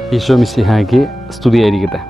ഈശോ മിസ്സിഹായ്ക്ക് സ്തുതിയായിരിക്കട്ടെ.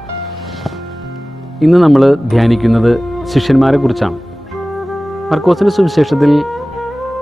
ഇന്ന് നമ്മൾ ധ്യാനിക്കുന്നത് ശിഷ്യന്മാരെ കുറിച്ചാണ്. മർക്കോസിന്റെ സുവിശേഷത്തിൽ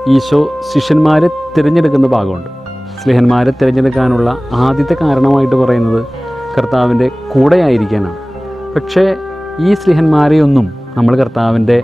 ഈശോ ശിഷ്യന്മാരെ തിരഞ്ഞെടുക്കുന്ന ഭാഗമുണ്ട്. സ്നേഹന്മാരെ തിരഞ്ഞെടുക്കാനുള്ള ആദ്യത്തെ കാരണമായിട്ട് പറയുന്നത് കർത്താവിന്റെ കൂടെയായിരിക്കാനാണ്. പക്ഷേ ഈ സ്നേഹന്മാരെയൊന്നും നമ്മൾ കർത്താവിന്റെ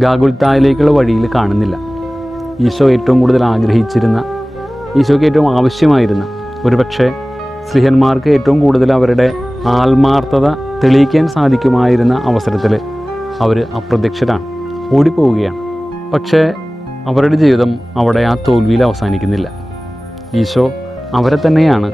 ഗാഗുൽത്തായിലേക്കുള്ള വഴിയിൽ കാണുന്നില്ല. ഈശോ ഏറ്റവും കൂടുതൽ ആഗ്രഹിച്ചിരുന്ന ഈശോയ്ക്ക് ഏറ്റവും ആവശ്യമായിരുന്ന ഒരുപക്ഷെ സ്ത്രീഹന്മാർക്ക് ഏറ്റവും കൂടുതൽ അവരുടെ ആത്മാർത്ഥത തെളിയിക്കാൻ സാധിക്കുമായിരുന്ന അവസരത്തിൽ അവർ അപ്രത്യക്ഷരാണ് ഓടിപ്പോവുകയാണ്. പക്ഷേ അവരുടെ ജീവിതം അവിടെ ആ തോൽവിയിൽ അവസാനിക്കുന്നില്ല. ഈശോ അവരെ തന്നെയാണ്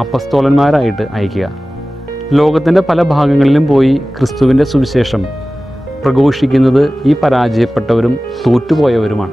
അപ്പസ്തോലന്മാരായിട്ട് അയക്കുക. ലോകത്തിന്റെ പല ഭാഗങ്ങളിലും പോയി ക്രിസ്തുവിന്റെ സുവിശേഷം പ്രഘോഷിക്കുന്നത് ഈ പരാജയപ്പെട്ടവരും തോറ്റുപോയവരുമാണ്.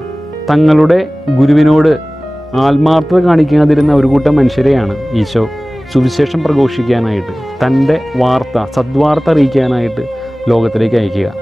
തങ്ങളുടെ ഗുരുവിനോട് ആത്മാർത്ഥത കാണിക്കാതിരുന്ന ഒരു കൂട്ടം മനുഷ്യരെയാണ് ഈശോ. സുവിശേഷം പ്രഘോഷിക്കാനായിട്ട് തന്റെ വാർത്ത സദ്വാർത്ത അറിയിക്കാനായിട്ട് ലോകത്തിലേക്ക് അയക്കുക.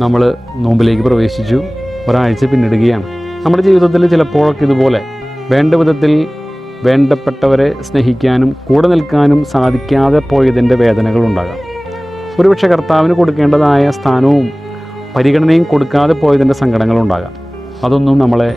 നമ്മൾ നോമ്പിലേക്ക് പ്രവേശിച്ചു ഒരാഴ്ച പിന്നിടുകയാണ്. നമ്മുടെ ജീവിതത്തിൽ ചിലപ്പോഴൊക്കെ ഇതുപോലെ വേണ്ട വിധത്തിൽ വേണ്ടപ്പെട്ടവരെ സ്നേഹിക്കാനും കൂടെ നിൽക്കാനും സാധിക്കാതെ പോയതിന്റെ വേദനകളുണ്ടാകാം ഒരുപക്ഷെ കർത്താവിന് കൊടുക്കേണ്ടതായ സ്ഥാനവും പരിഗണനയും കൊടുക്കാതെ പോയതിന്റെ സങ്കടങ്ങളുണ്ടാകാം അതൊന്നും നമ്മളെ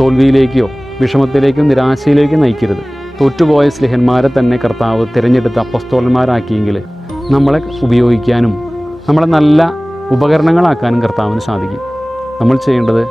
തോൽവിയിലേക്കോ വിഷമത്തിലേക്കോ നിരാശയിലേക്കും നയിക്കരുത്. തോറ്റുപോയ സ്ലിഹന്മാരെ തന്നെ കർത്താവ് തിരഞ്ഞെടുത്ത് അപ്പസ്തോലന്മാരാക്കിയെങ്കിൽ നമ്മളെ ഉപയോഗിക്കാനും നമ്മളെ നല്ല ഉപകരണങ്ങളാക്കാനും കർത്താവിന് സാധിക്കും. നമ്മൾ ചെയ്യേണ്ടത്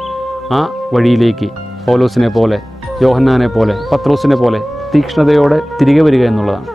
ആ വഴിയിലേക്ക് പൗലോസിനെ പോലെ യോഹന്നാനെ പോലെ പത്രോസിനെ പോലെ തീക്ഷ്ണതയോടെ തിരികെ വരിക എന്നുള്ളതാണ്.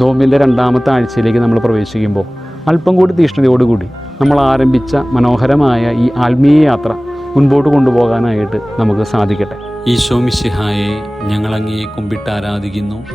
നോമ്പിന്റെ രണ്ടാമത്തെ ആഴ്ചയിലേക്ക് നമ്മൾ പ്രവേശിക്കുമ്പോൾ അല്പം കൂടി തീക്ഷ്ണതയോടുകൂടി നമ്മൾ ആരംഭിച്ച മനോഹരമായ ഈ ആത്മീയ യാത്ര മുൻപോട്ട് കൊണ്ടുപോകാനായിട്ട് നമുക്ക് സാധിക്കട്ടെ. ഈശോ മിശിഹായെ ഞങ്ങളങ്ങയെ കുമ്പിട്ട് ആരാധിക്കുന്നു.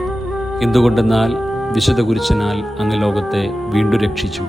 എന്തുകൊണ്ടെന്നാൽ വിശുദ്ധ കുരിശനാൽ അങ്ങ് ലോകത്തെ വീണ്ടും രക്ഷിച്ചു.